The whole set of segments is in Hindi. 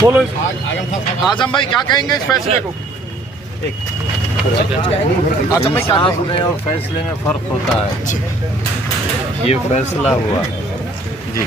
बोलो। आज़म भाई क्या कहेंगे इस फैसले को? आज़म भाई क्या कहेंगे? और फैसले में फ़र्क होता है। ये फैसला हुआ। जी।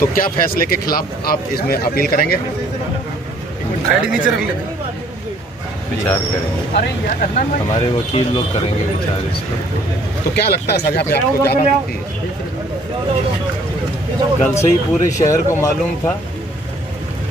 तो क्या फैसले के खिलाफ आप इसमें अपील करेंगे? विचार करेंगे। हमारे वकील लोग करेंगे विचार इस पर। तो क्या लगता है सजा पे आपको ज़्यादा? मिलती है कल से ही पूरे शहर को मालूम था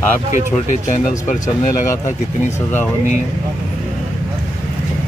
आपके छोटे चैनल्स पर चलने लगा था कितनी सज़ा होनी है?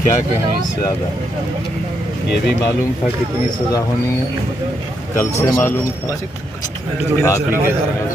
क्या कहें इससे ज़्यादा? ये भी मालूम था कितनी सज़ा होनी है? कल से मालूम था। आप ही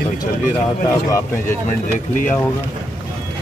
तो चल ही रहा था अब आपने जजमेंट देख लिया होगा।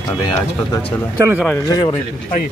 हमें आज पता चला। चलो सर आइए जगह पर आइए।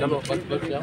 चलो बस बस जाओ।